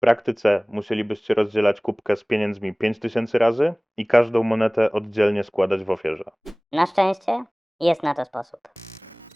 W praktyce musielibyście rozdzielać kubkę z pieniędzmi 5000 razy i każdą monetę oddzielnie składać w ofierze. Na szczęście jest na to sposób.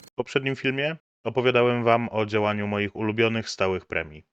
W poprzednim filmie opowiadałem Wam o działaniu moich ulubionych stałych premii.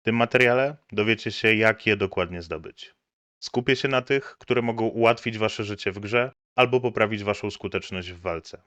W tym materiale dowiecie się, jak je dokładnie zdobyć. Skupię się na tych, które mogą ułatwić Wasze życie w grze albo poprawić Waszą skuteczność w walce.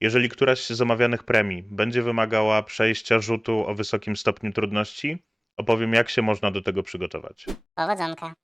Jeżeli któraś z omawianych premii będzie wymagała przejścia rzutu o wysokim stopniu trudności, opowiem, jak się można do tego przygotować. Powodzonka.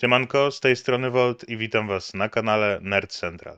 Siemanko, z tej strony Volt i witam Was na kanale Nerd Central.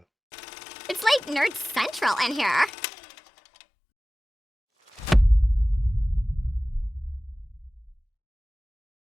It's like Nerd Central in here.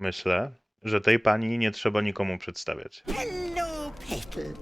Myślę, że tej pani nie trzeba nikomu przedstawiać. Hello, Petal.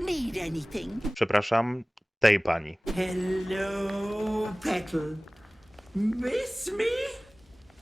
Need anything? Przepraszam, tej pani. Hello, Petal. Miss me?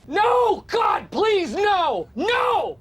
No! God, please, no! No!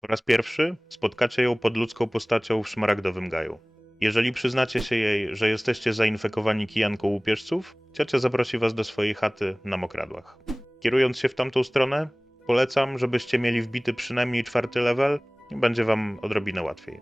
Po raz pierwszy spotkacie ją pod ludzką postacią w szmaragdowym gaju. Jeżeli przyznacie się jej, że jesteście zainfekowani kijanką łupieżców, ciocia zaprosi was do swojej chaty na mokradłach. Kierując się w tamtą stronę, polecam, żebyście mieli wbity przynajmniej czwarty level i będzie wam odrobinę łatwiej.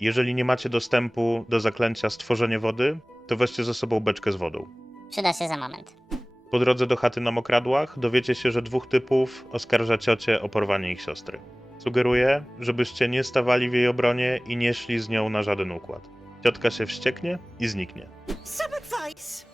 Jeżeli nie macie dostępu do zaklęcia stworzenie wody, to weźcie ze sobą beczkę z wodą. Przyda się za moment. Po drodze do chaty na mokradłach dowiecie się, że dwóch typów oskarża ciocię o porwanie ich siostry. Sugeruję, żebyście nie stawali w jej obronie i nie szli z nią na żaden układ. Ciotka się wścieknie i zniknie. Some advice.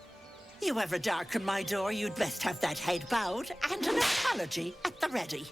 You ever darken my door, you'd best have that head bowed and an apology at the ready.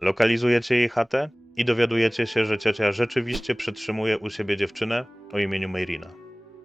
Lokalizujecie jej chatę i dowiadujecie się, że ciocia rzeczywiście przetrzymuje u siebie dziewczynę o imieniu Meirina.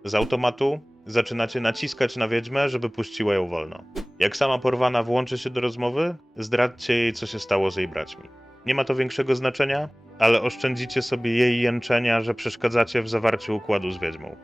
Z automatu zaczynacie naciskać na wiedźmę, żeby puściła ją wolno. Jak sama porwana włączy się do rozmowy, zdradźcie jej, co się stało z jej braćmi. Nie ma to większego znaczenia, ale oszczędzicie sobie jej jęczenia, że przeszkadzacie w zawarciu układu z wiedźmą.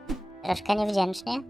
Troszkę niewdzięcznie,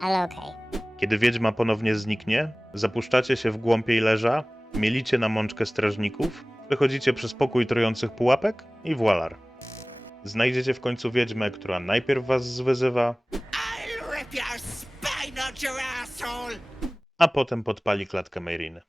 ale okej. Kiedy wiedźma ponownie zniknie, zapuszczacie się w głąb jej leża, mielicie na mączkę strażników, przechodzicie przez pokój trujących pułapek i voilar. Znajdziecie w końcu wiedźmę, która najpierw was zwyzywa, a potem podpali klatkę Meiriny.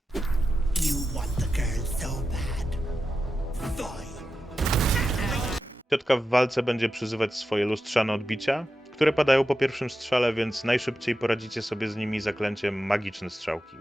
Ciotka w walce będzie przyzywać swoje lustrzane odbicia, które padają po pierwszym strzale, więc najszybciej poradzicie sobie z nimi zaklęciem magiczne strzałki.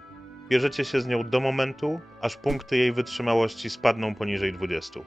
Bierzecie się z nią do momentu, aż punkty jej wytrzymałości spadną poniżej 20.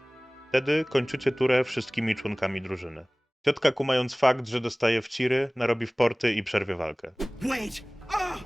Wtedy kończycie turę wszystkimi członkami drużyny. Ciotka, kumając fakt, że dostaje wciry, narobi w porty i przerwie walkę. Wait! Oh!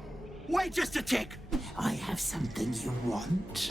Wait just a tick! I have something you want.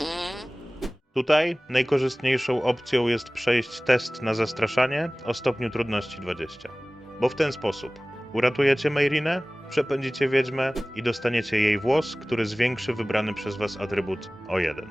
Tutaj najkorzystniejszą opcją jest przejść test na zastraszanie o stopniu trudności 20. Bo w ten sposób uratujecie Meirinę, przepędzicie wiedźmę i dostaniecie jej włos, który zwiększy wybrany przez was atrybut o 1.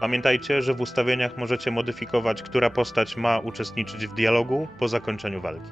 Pamiętajcie, że w ustawieniach możecie modyfikować, która postać ma uczestniczyć w dialogu po zakończeniu walki.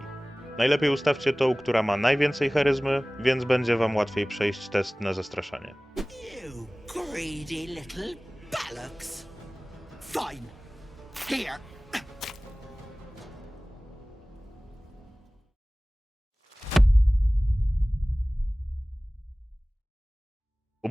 Najlepiej ustawcie tą, która ma najwięcej charyzmy, więc będzie wam łatwiej przejść test na zastraszanie. You greedy little bollocks. Fine. Here.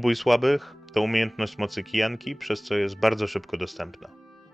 Ubój słabych to umiejętność mocy kijanki, przez co jest bardzo szybko dostępna.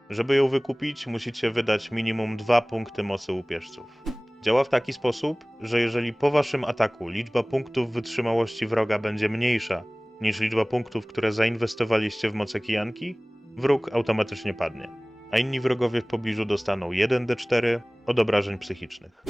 Żeby ją wykupić, musicie wydać minimum 2 punkty mocy łupieżców. Działa w taki sposób, że jeżeli po waszym ataku liczba punktów wytrzymałości wroga będzie mniejsza niż liczba punktów, które zainwestowaliście w moce kijanki, wróg automatycznie padnie, a inni wrogowie w pobliżu dostaną 1d4 od obrażeń psychicznych.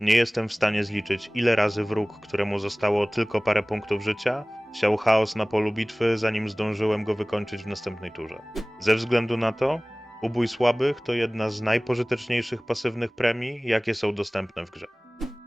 Nie jestem w stanie zliczyć, ile razy wróg, któremu zostało tylko parę punktów życia, siał chaos na polu bitwy, zanim zdążyłem go wykończyć w następnej turze. Ze względu na to, ubój słabych to jedna z najpożyteczniejszych pasywnych premii, jakie są dostępne w grze.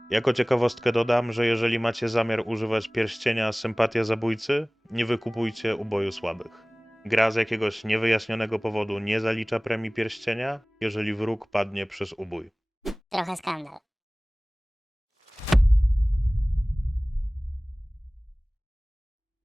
Jako ciekawostkę dodam, że jeżeli macie zamiar używać pierścienia sympatia zabójcy, nie wykupujcie uboju słabych. Gra z jakiegoś niewyjaśnionego powodu nie zalicza premii pierścienia, jeżeli wróg padnie przez ubój. Trochę skandal.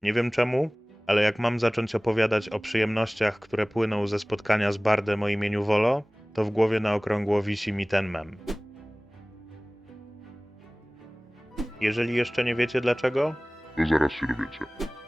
Nie wiem czemu, ale jak mam zacząć opowiadać o przyjemnościach, które płyną ze spotkania z Bardem o imieniu Volo, to w głowie na okrągło wisi mi ten mem. Jeżeli jeszcze nie wiecie dlaczego, To zaraz się dowiecie.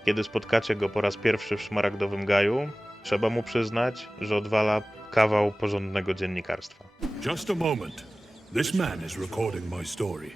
kiedy spotkacie go po raz pierwszy w szmaragdowym gaju, trzeba mu przyznać, że odwala kawał porządnego dziennikarstwa. Just a moment. This man is recording my story.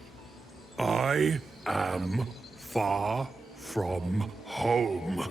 I am far from home.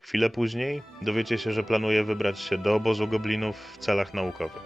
Chwilę później dowiecie się, że planuje wybrać się do obozu goblinów w celach naukowych.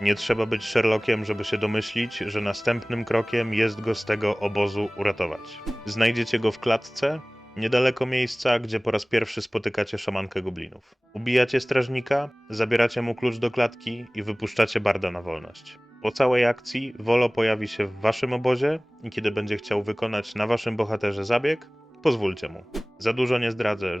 Nie trzeba być Sherlockiem, żeby się domyślić, że następnym krokiem jest go z tego obozu uratować. Znajdziecie go w klatce, niedaleko miejsca, gdzie po raz pierwszy spotykacie szamankę goblinów. Ubijacie strażnika, zabieracie mu klucz do klatki i wypuszczacie Barda na wolność. Po całej akcji Volo pojawi się w waszym obozie i kiedy będzie chciał wykonać na waszym bohaterze zabieg, pozwólcie mu. Za dużo nie zdradzę,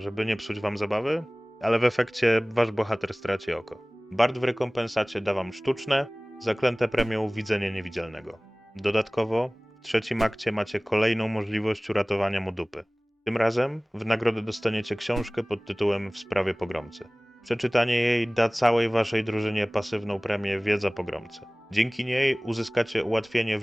żeby nie psuć wam zabawy, ale w efekcie wasz bohater straci oko. Bard w rekompensacie da wam sztuczne, zaklęte premią widzenie niewidzialnego. Dodatkowo w trzecim akcie macie kolejną możliwość uratowania mu dupy. Tym razem w nagrodę dostaniecie książkę pod tytułem W sprawie pogromcy. Przeczytanie jej da całej waszej drużynie pasywną premię Wiedza Pogromcy. Dzięki niej uzyskacie ułatwienie w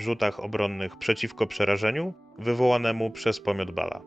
rzutach obronnych przeciwko przerażeniu wywołanemu przez pomiot bala.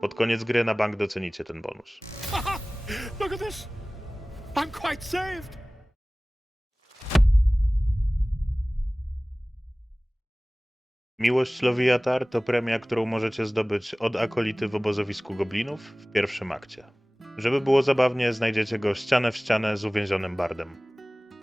Pod koniec gry na bank docenicie ten bonus. Look at this. I'm quite saved. Miłość Lowiatar to premia, którą możecie zdobyć od akolity w obozowisku goblinów w pierwszym akcie. Żeby było zabawnie, znajdziecie go ścianę w ścianę z uwięzionym bardem.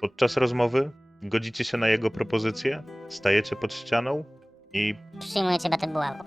Podczas rozmowy godzicie się na jego propozycję, stajecie pod ścianą i Przyjmujecie batę buławą.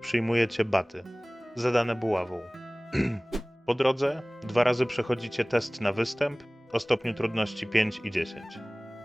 przyjmujecie baty, zadane buławą. po drodze dwa razy przechodzicie test na występ o stopniu trudności 5 i 10.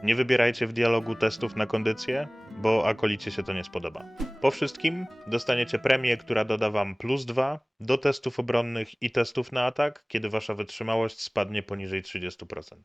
Nie wybierajcie w dialogu testów na kondycję, bo akolicie się to nie spodoba. Po wszystkim dostaniecie premię, która doda wam plus 2 do testów obronnych i testów na atak, kiedy wasza wytrzymałość spadnie poniżej 30%.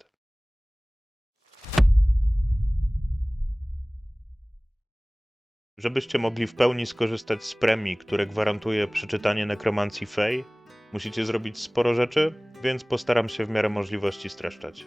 Żebyście mogli w pełni skorzystać z premii, które gwarantuje przeczytanie nekromancji Fey, musicie zrobić sporo rzeczy, więc postaram się w miarę możliwości streszczać.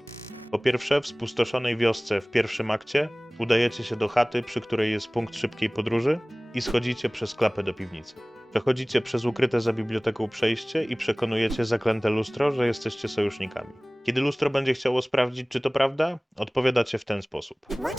Po pierwsze, w spustoszonej wiosce w pierwszym akcie udajecie się do chaty, przy której jest punkt szybkiej podróży i schodzicie przez klapę do piwnicy. Przechodzicie przez ukryte za biblioteką przejście i przekonujecie zaklęte lustro, że jesteście sojusznikami. Kiedy lustro będzie chciało sprawdzić, czy to prawda, odpowiadacie w ten sposób. No?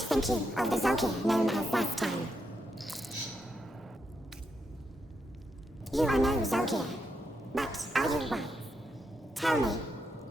Tell me,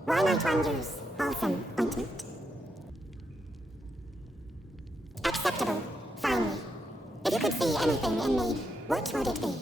why not one use balsam ointment? Acceptable, finally. If you could see anything in me, what would it be?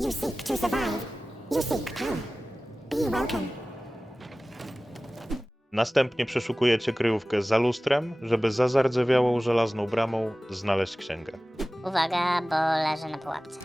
You seek to survive. You seek power. Be welcome. Następnie przeszukujecie kryjówkę za lustrem, żeby za zardzewiałą żelazną bramą znaleźć księgę. Uwaga, bo leży na pułapce.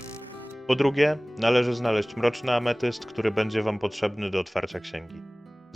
Po drugie, należy znaleźć mroczny ametyst, który będzie wam potrzebny do otwarcia księgi.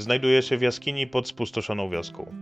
Znajduje się w jaskini pod spustoszoną wioską.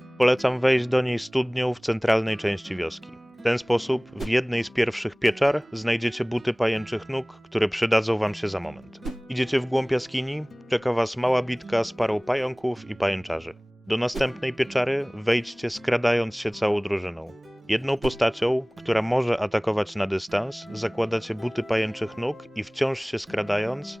Polecam wejść do niej studnią w centralnej części wioski. W ten sposób w jednej z pierwszych pieczar znajdziecie buty pajęczych nóg, które przydadzą wam się za moment. Idziecie w głąb jaskini, czeka was mała bitka z parą pająków i pajęczarzy. Do następnej pieczary wejdźcie skradając się całą drużyną. Jedną postacią, która może atakować na dystans, zakładacie buty pajęczych nóg i wciąż się skradając,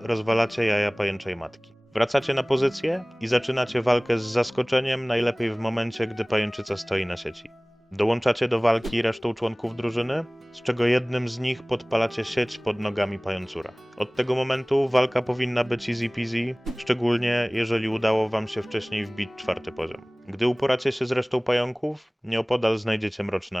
rozwalacie jaja pajęczej matki. Wracacie na pozycję i zaczynacie walkę z zaskoczeniem, najlepiej w momencie, gdy pajęczyca stoi na sieci. Dołączacie do walki resztą członków drużyny, z czego jednym z nich podpalacie sieć pod nogami pającura. Od tego momentu walka powinna być easy peasy, szczególnie jeżeli udało wam się wcześniej wbić czwarty poziom. Gdy uporacie się z resztą pająków, nieopodal znajdziecie mroczny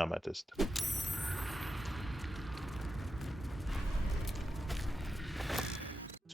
ametyst.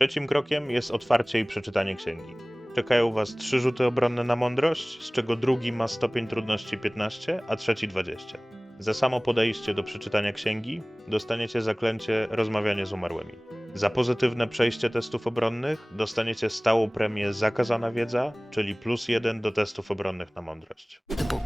Trzecim krokiem jest otwarcie i przeczytanie księgi. Czekają Was trzy rzuty obronne na mądrość, z czego drugi ma stopień trudności 15, a trzeci 20. Za samo podejście do przeczytania księgi dostaniecie zaklęcie rozmawianie z umarłymi. Za pozytywne przejście testów obronnych dostaniecie stałą premię Zakazana Wiedza, czyli plus jeden do testów obronnych na mądrość. The book.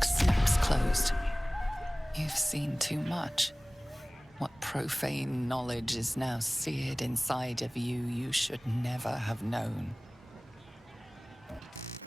What profane knowledge is now seared inside of you you should never have known.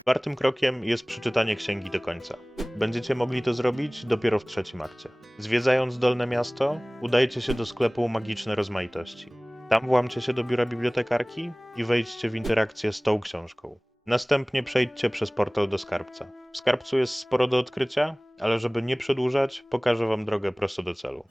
Czwartym krokiem jest przeczytanie księgi do końca. Będziecie mogli to zrobić dopiero w trzecim akcie. Zwiedzając Dolne Miasto, udajcie się do sklepu Magiczne Rozmaitości. Tam włamcie się do biura bibliotekarki i wejdźcie w interakcję z tą książką. Następnie przejdźcie przez portal do skarbca. W skarbcu jest sporo do odkrycia, ale żeby nie przedłużać, pokażę wam drogę prosto do celu.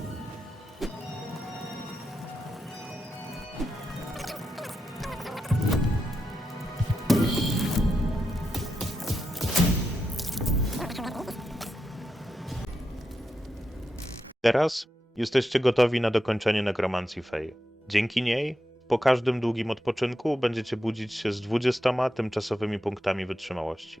Teraz jesteście gotowi na dokończenie nekromancji Fey. Dzięki niej, po każdym długim odpoczynku będziecie budzić się z 20 tymczasowymi punktami wytrzymałości.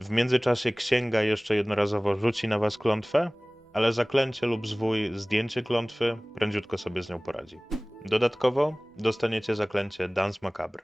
W międzyczasie księga jeszcze jednorazowo rzuci na was klątwę, ale zaklęcie lub zwój zdjęcie klątwy prędziutko sobie z nią poradzi. Dodatkowo dostaniecie zaklęcie Dance Macabre.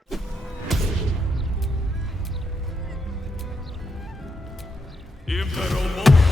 W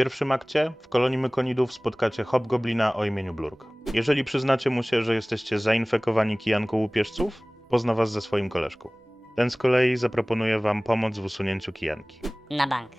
pierwszym akcie w kolonii Mykonidów spotkacie hobgoblina o imieniu Blurk. Jeżeli przyznacie mu się, że jesteście zainfekowani kijanką łupieżców, pozna was ze swoim koleżką. Ten z kolei zaproponuje wam pomoc w usunięciu kijanki. Na bank.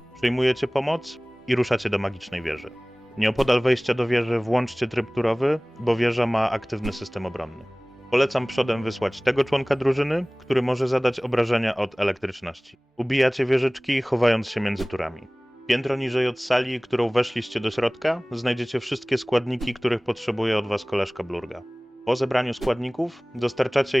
Przyjmujecie pomoc i ruszacie do magicznej wieży. Nieopodal wejścia do wieży włączcie tryb turowy, bo wieża ma aktywny system obronny. Polecam przodem wysłać tego członka drużyny, który może zadać obrażenia od elektryczności. Ubijacie wieżyczki, chowając się między turami. Piętro niżej od sali, którą weszliście do środka, znajdziecie wszystkie składniki, których potrzebuje od was koleżka Blurga. Po zebraniu składników dostarczacie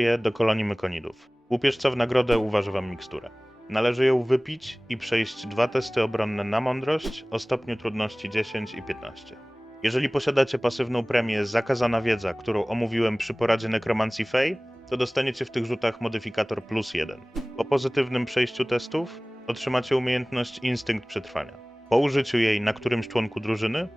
je do kolonii Mykonidów. Łupieżca w nagrodę uważy wam miksturę. Należy ją wypić i przejść dwa testy obronne na mądrość o stopniu trudności 10 i 15. Jeżeli posiadacie pasywną premię Zakazana Wiedza, którą omówiłem przy poradzie Nekromancji Fey, to dostaniecie w tych rzutach modyfikator plus 1. Po pozytywnym przejściu testów otrzymacie umiejętność Instynkt Przetrwania. Po użyciu jej na którymś członku drużyny,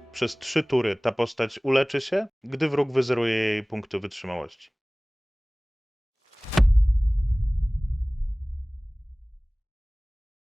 przez trzy tury ta postać uleczy się, gdy wróg wyzeruje jej punkty wytrzymałości.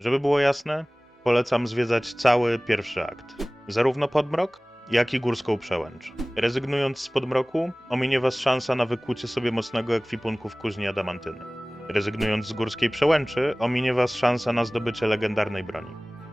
Żeby było jasne, polecam zwiedzać cały pierwszy akt. Zarówno podmrok, jak i górską przełęcz. Rezygnując z podmroku, ominie was szansa na wykucie sobie mocnego ekwipunku w kuźni adamantyny. Rezygnując z górskiej przełęczy, ominie was szansa na zdobycie legendarnej broni.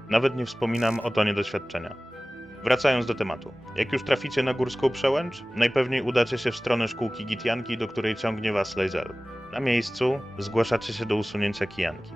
Nawet nie wspominam o tonie doświadczenia. Wracając do tematu. Jak już traficie na górską przełęcz, najpewniej udacie się w stronę szkółki Gitianki, do której ciągnie was Lazel. Na miejscu zgłaszacie się do usunięcia kijanki.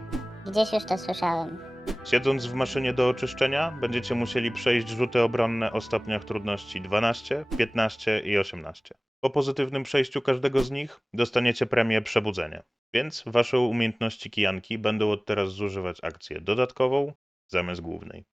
Gdzieś już to słyszałem. Siedząc w maszynie do oczyszczenia, będziecie musieli przejść rzuty obronne o stopniach trudności 12, 15 i 18. Po pozytywnym przejściu każdego z nich dostaniecie premię Przebudzenie. Więc wasze umiejętności kijanki będą od teraz zużywać akcję dodatkową zamiast głównej.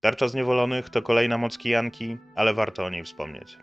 Tarcza Zniewolonych to kolejna moc kijanki, ale warto o niej wspomnieć.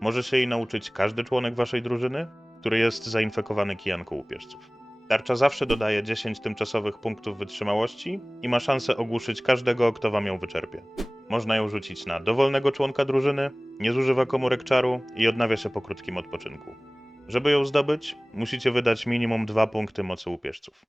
Może się jej nauczyć każdy członek waszej drużyny, który jest zainfekowany kijanką łupieżców. Tarcza zawsze dodaje 10 tymczasowych punktów wytrzymałości i ma szansę ogłuszyć każdego, kto wam ją wyczerpie. Można ją rzucić na dowolnego członka drużyny, nie zużywa komórek czaru i odnawia się po krótkim odpoczynku. Żeby ją zdobyć, musicie wydać minimum 2 punkty mocy łupieżców.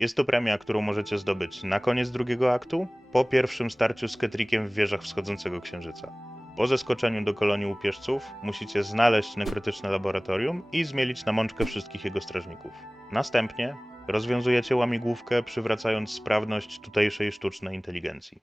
Jest to premia, którą możecie zdobyć na koniec drugiego aktu, po pierwszym starciu z Ketrikiem w wieżach wschodzącego księżyca. Po zeskoczeniu do kolonii łupieżców musicie znaleźć nekrytyczne laboratorium i zmielić na mączkę wszystkich jego strażników. Następnie rozwiązujecie łamigłówkę, przywracając sprawność tutejszej sztucznej inteligencji.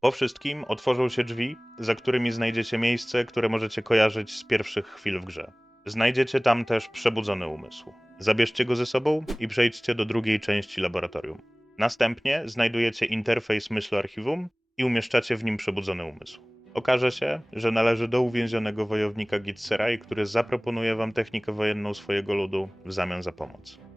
Po wszystkim otworzą się drzwi, za którymi znajdziecie miejsce, które możecie kojarzyć z pierwszych chwil w grze. Znajdziecie tam też przebudzony umysł. Zabierzcie go ze sobą i przejdźcie do drugiej części laboratorium. Następnie znajdujecie interfejs myślu archiwum i umieszczacie w nim przebudzony umysł. Okaże się, że należy do uwięzionego wojownika Gitseraj, który zaproponuje wam technikę wojenną swojego ludu w zamian za pomoc.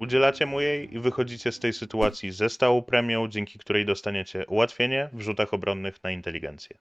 Udzielacie mu jej i wychodzicie z tej sytuacji ze stałą premią, dzięki której dostaniecie ułatwienie w rzutach obronnych na inteligencję.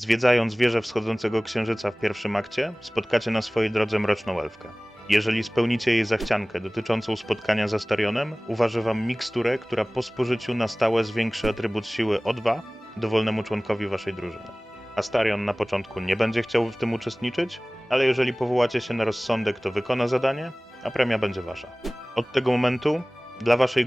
Zwiedzając wieżę wschodzącego księżyca w pierwszym akcie, spotkacie na swojej drodze mroczną elfkę. Jeżeli spełnicie jej zachciankę dotyczącą spotkania z Astarionem, uważy wam miksturę, która po spożyciu na stałe zwiększy atrybut siły o 2 dowolnemu członkowi waszej drużyny. Astarion na początku nie będzie chciał w tym uczestniczyć, ale jeżeli powołacie się na rozsądek, to wykona zadanie, a premia będzie wasza. Od tego momentu dla waszej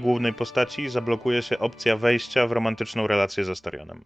głównej postaci zablokuje się opcja wejścia w romantyczną relację z Astarionem.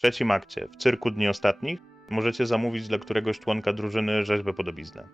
Trzecim akcie, w cyrku Dni Ostatnich, możecie zamówić dla któregoś członka drużyny rzeźbę podobiznę.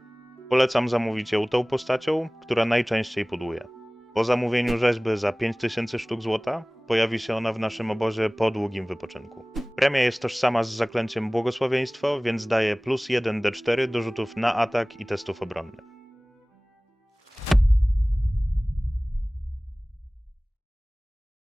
Polecam zamówić ją tą postacią, która najczęściej pudłuje. Po zamówieniu rzeźby za 5000 sztuk złota pojawi się ona w naszym obozie po długim wypoczynku. Premia jest tożsama z zaklęciem błogosławieństwo, więc daje plus 1 d4 do rzutów na atak i testów obronnych.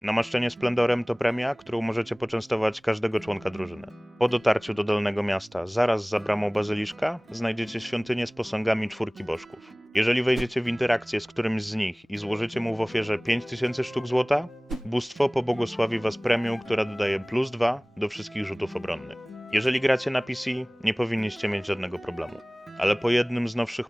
Namaszczenie splendorem to premia, którą możecie poczęstować każdego członka drużyny. Po dotarciu do Dolnego Miasta, zaraz za bramą Bazyliszka, znajdziecie świątynię z posągami czwórki bożków. Jeżeli wejdziecie w interakcję z którymś z nich i złożycie mu w ofierze 5000 sztuk złota, bóstwo pobłogosławi was premią, która dodaje plus 2 do wszystkich rzutów obronnych. Jeżeli gracie na PC, nie powinniście mieć żadnego problemu. Ale po jednym z nowszych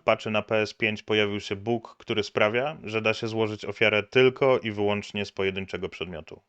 patchy na PS5 pojawił się bug, który sprawia, że da się złożyć ofiarę tylko i wyłącznie z pojedynczego przedmiotu.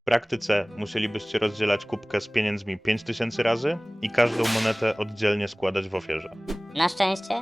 W praktyce musielibyście rozdzielać kubkę z pieniędzmi 5000 razy i każdą monetę oddzielnie składać w ofierze. Na szczęście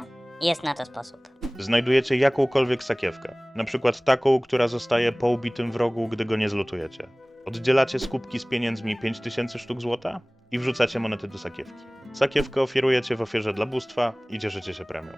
jest na to sposób. Znajdujecie jakąkolwiek sakiewkę, na przykład taką, która zostaje po ubitym wrogu, gdy go nie zlutujecie. Oddzielacie z kubki z pieniędzmi 5000 sztuk złota i wrzucacie monety do sakiewki. Sakiewkę ofiarujecie w ofierze dla bóstwa i cieszycie się premią.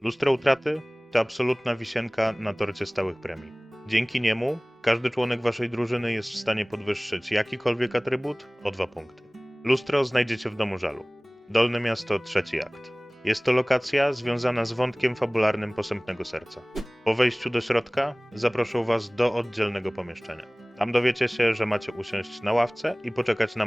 Lustro utraty to absolutna wisienka na torcie stałych premii. Dzięki niemu każdy członek waszej drużyny jest w stanie podwyższyć jakikolwiek atrybut o dwa punkty. Lustro znajdziecie w domu żalu. Dolne miasto, trzeci akt. Jest to lokacja związana z wątkiem fabularnym posępnego serca. Po wejściu do środka zaproszą was do oddzielnego pomieszczenia. Tam dowiecie się, że macie usiąść na ławce i poczekać na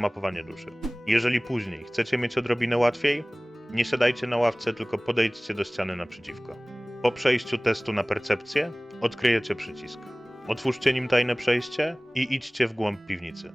mapowanie duszy. Jeżeli później chcecie mieć odrobinę łatwiej, nie siadajcie na ławce, tylko podejdźcie do ściany naprzeciwko. Po przejściu testu na percepcję odkryjecie przycisk. Otwórzcie nim tajne przejście i idźcie w głąb piwnicy.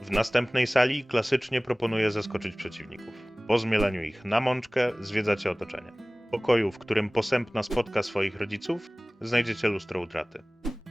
W następnej sali klasycznie proponuję zaskoczyć przeciwników. Po zmieleniu ich na mączkę zwiedzacie otoczenie. W pokoju, w którym posępna spotka swoich rodziców, znajdziecie lustro utraty.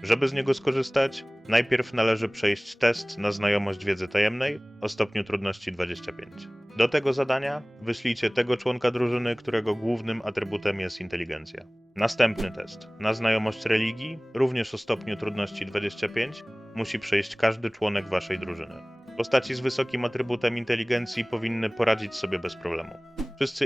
Żeby z niego skorzystać, najpierw należy przejść test na znajomość wiedzy tajemnej o stopniu trudności 25. Do tego zadania wyślijcie tego członka drużyny, którego głównym atrybutem jest inteligencja. Następny test na znajomość religii, również o stopniu trudności 25, musi przejść każdy członek waszej drużyny. Postaci z wysokim atrybutem inteligencji powinny poradzić sobie bez problemu. Wszyscy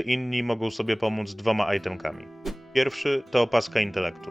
inni mogą sobie pomóc dwoma itemkami. Pierwszy to opaska intelektu.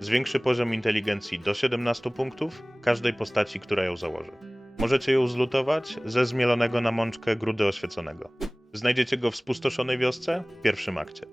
Zwiększy poziom inteligencji do 17 punktów każdej postaci, która ją założy. Możecie ją zlutować ze zmielonego na mączkę grudy oświeconego. Znajdziecie go w spustoszonej wiosce w pierwszym akcie.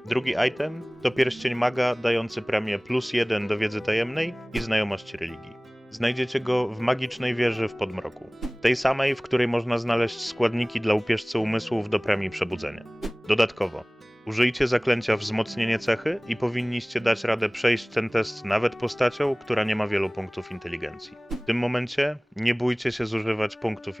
Drugi item to pierścień maga dający premię plus 1 do wiedzy tajemnej i znajomości religii. Znajdziecie go w magicznej wieży w podmroku. Tej samej, w której można znaleźć składniki dla upierzcy umysłów do premii przebudzenia. Dodatkowo, użyjcie zaklęcia wzmocnienie cechy i powinniście dać radę przejść ten test nawet postacią, która nie ma wielu punktów inteligencji. W tym momencie nie bójcie się zużywać punktów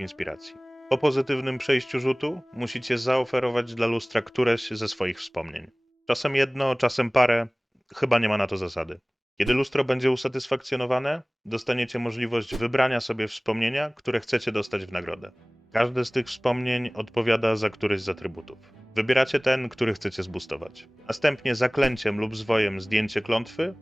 inspiracji. Po pozytywnym przejściu rzutu musicie zaoferować dla lustra któreś ze swoich wspomnień. Czasem jedno, czasem parę, chyba nie ma na to zasady. Kiedy lustro będzie usatysfakcjonowane, dostaniecie możliwość wybrania sobie wspomnienia, które chcecie dostać w nagrodę. Każde z tych wspomnień odpowiada za któryś z atrybutów. Wybieracie ten, który chcecie zbustować. Następnie zaklęciem lub zwojem zdjęcie klątwy,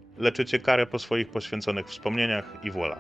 leczycie karę po swoich poświęconych wspomnieniach i voilà.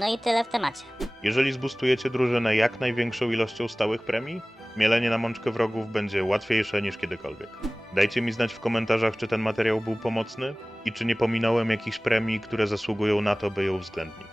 No i tyle w temacie. Jeżeli zbustujecie drużynę jak największą ilością stałych premii, mielenie na mączkę wrogów będzie łatwiejsze niż kiedykolwiek. Dajcie mi znać w komentarzach, czy ten materiał był pomocny i czy nie pominąłem jakichś premii, które zasługują na to, by ją uwzględnić.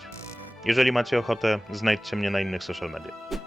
Jeżeli macie ochotę, znajdźcie mnie na innych social mediach.